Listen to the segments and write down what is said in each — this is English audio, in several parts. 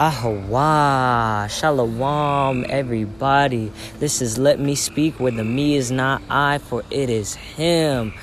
Ahawa, Shalom, everybody. This is Let Me Speak, where the me is not I, for it is Him.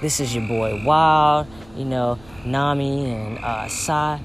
This is your boy Wild, you know, Nami and uh, Sai.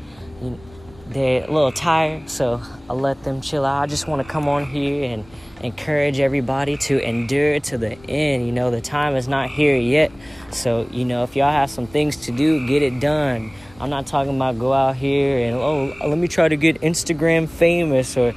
They're a little tired, so I'll let them chill out. I just want to come on here and encourage everybody to endure to the end. You know, the time is not here yet. So, you know, if y'all have some things to do, get it done. I'm not talking about go out here and, oh, let me try to get Instagram famous or,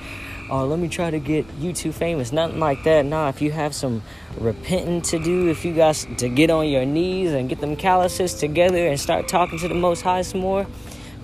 or let me try to get YouTube famous. Nothing like that. Nah, if you have some repenting to do, if you got to get on your knees and get them calluses together and start talking to the Most High some more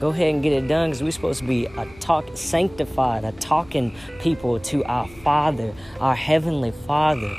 go ahead and get it done because we're supposed to be a talk sanctified, a talking people to our Father, our Heavenly Father.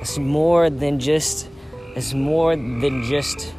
It's more than just it's more than just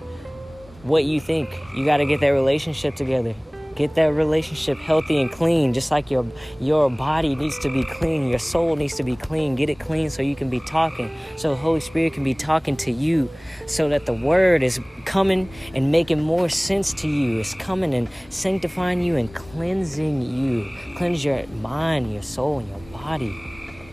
what you think. You got to get that relationship together. Get that relationship healthy and clean, just like your your body needs to be clean, your soul needs to be clean. Get it clean so you can be talking, so Holy Spirit can be talking to you, so that the Word is coming and making more sense to you. It's coming and sanctifying you and cleansing you, cleanse your mind, your soul, and your body.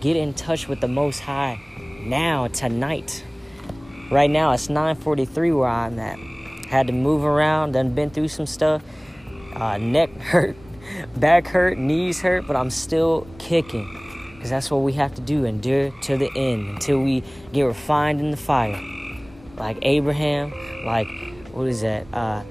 Get in touch with the Most High now, tonight. Right now, it's 9:43 where I'm at had to move around, done been through some stuff. Uh, neck hurt, back hurt, knees hurt, but I'm still kicking. Because that's what we have to do, endure to the end until we get refined in the fire. Like Abraham, like, what is that? Uh,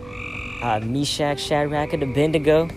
uh, Meshach, Shadrach, and Abednego.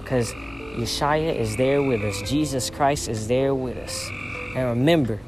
Because Yeshua is there with us. Jesus Christ is there with us. And remember,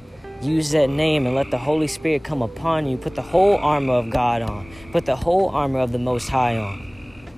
Use that name and let the Holy Spirit come upon you. Put the whole armor of God on. Put the whole armor of the Most High on.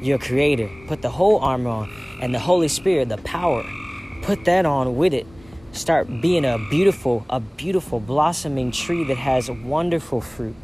Your Creator. Put the whole armor on. And the Holy Spirit, the power. Put that on with it. Start being a beautiful, a beautiful blossoming tree that has wonderful fruit.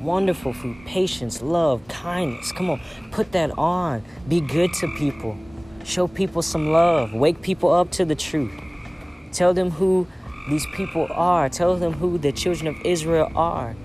Wonderful fruit. Patience, love, kindness. Come on. Put that on. Be good to people. Show people some love. Wake people up to the truth. Tell them who these people are. Tell them who the children of Israel are.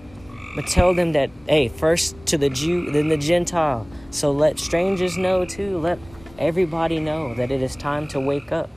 But tell them that, hey, first to the Jew, then the Gentile. So let strangers know too. Let everybody know that it is time to wake up.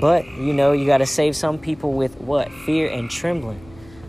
But, you know, you got to save some people with what? Fear and trembling.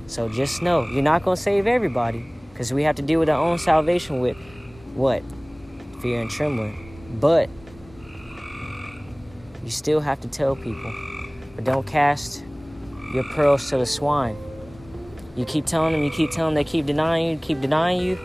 So just know, you're not going to save everybody because we have to deal with our own salvation with what? Fear and trembling. But you still have to tell people. But don't cast your pearls to the swine. You keep telling them, you keep telling them, they keep denying you, keep denying you.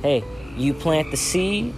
Hey, you plant the seed,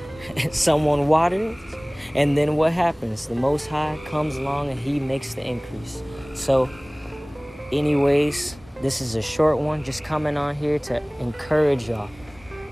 someone waters, and then what happens? The Most High comes along and He makes the increase. So, anyways, this is a short one, just coming on here to encourage y'all,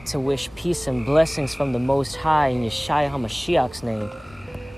to wish peace and blessings from the Most High in Yeshua HaMashiach's name,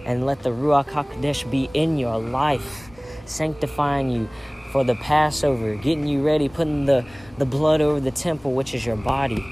and let the Ruach HaKodesh be in your life sanctifying you for the Passover, getting you ready, putting the, the blood over the temple, which is your body.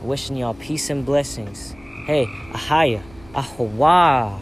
Wishing y'all peace and blessings. Hey, Ahaya, Ahawa.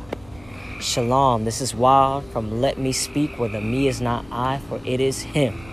Shalom. This is Wild from Let Me Speak, where the me is not I, for it is Him.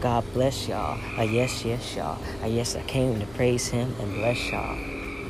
God bless y'all. Uh, yes, yes, y'all. Uh, yes, I came to praise Him and bless y'all.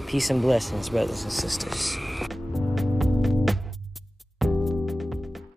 Peace and blessings, brothers and sisters.